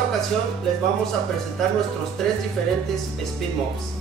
esta ocasión les vamos a presentar nuestros tres diferentes Speed Mops.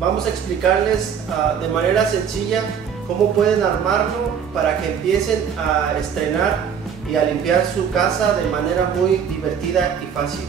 Vamos a explicarles uh, de manera sencilla cómo pueden armarlo para que empiecen a estrenar y a limpiar su casa de manera muy divertida y fácil.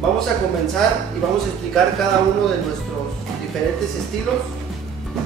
Vamos a comenzar y vamos a explicar cada uno de nuestros diferentes estilos.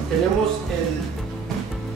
Tenemos el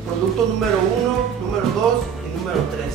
producto número 1, número 2 y número 3.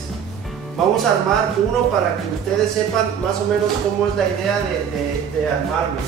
Vamos a armar uno para que ustedes sepan más o menos cómo es la idea de, de, de armarlo.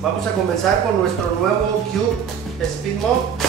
Vamos a comenzar con nuestro nuevo Cube Speed Mop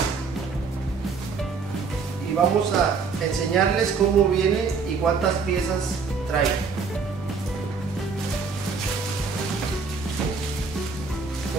y vamos a enseñarles cómo viene y cuántas piezas trae.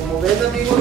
Como ven amigos,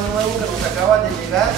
nuevo que nos acaba de llegar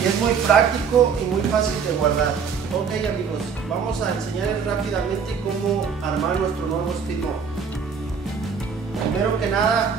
y es muy práctico y muy fácil de guardar. Ok amigos, vamos a enseñarles rápidamente cómo armar nuestro nuevo Mop. Primero que nada,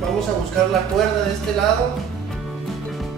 vamos a buscar la cuerda de este lado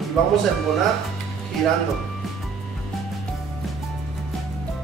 y vamos a embonar girando.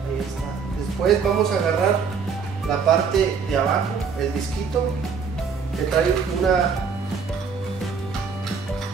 Ahí está. Después vamos a agarrar la parte de abajo, el disquito, que trae una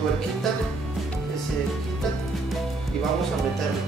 tuerquita que se quita y vamos a meterlo.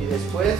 Y después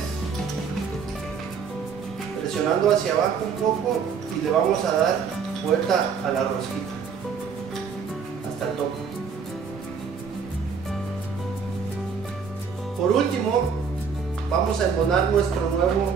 presionando hacia abajo un poco y le vamos a dar vuelta a la rosquita hasta el tope. Por último, vamos a embonar nuestro nuevo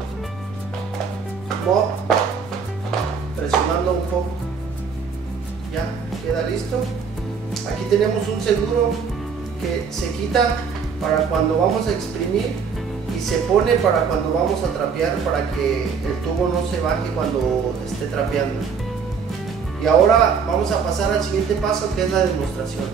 mop presionando un poco. Ya, queda listo. Aquí tenemos un seguro que se quita para cuando vamos a exprimir y se pone para cuando vamos a trapear para que el tubo no se baje cuando esté trapeando. Y ahora vamos a pasar al siguiente paso que es la demostración.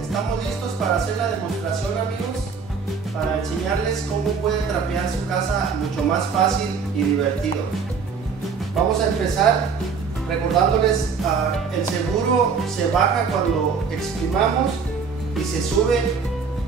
Estamos listos para hacer la demostración amigos, para enseñarles cómo pueden trapear su casa mucho más fácil y divertido. Vamos a empezar recordándoles uh, el seguro se baja cuando exprimamos y se sube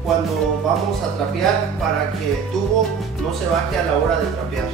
cuando vamos a trapear para que el tubo no se baje a la hora de trapear.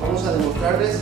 Vamos a demostrarles,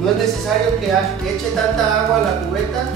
no es necesario que eche tanta agua a la cubeta,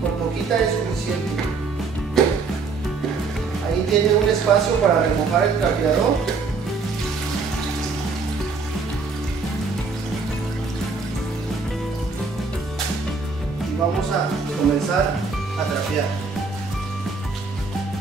con poquita es suficiente. Ahí tiene un espacio para remojar el trapeador. Vamos a comenzar a trapear.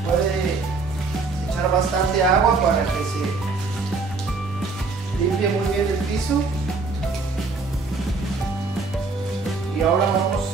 Puede echar bastante agua para que se limpie muy bien el piso. Y ahora vamos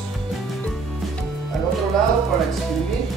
al otro lado para exprimir,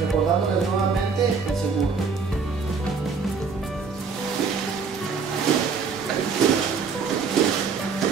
recordándoles nuevamente el seguro.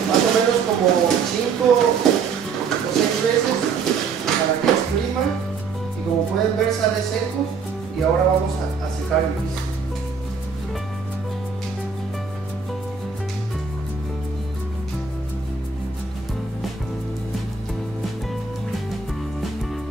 Más o menos como 5 veces y como pueden ver sale seco y ahora vamos a, a secar el piso.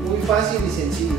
Muy fácil y sencillo.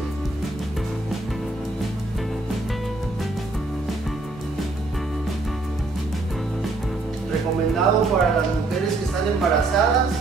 Recomendado para las mujeres que están embarazadas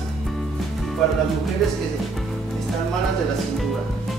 para las mujeres que están malas de la cintura.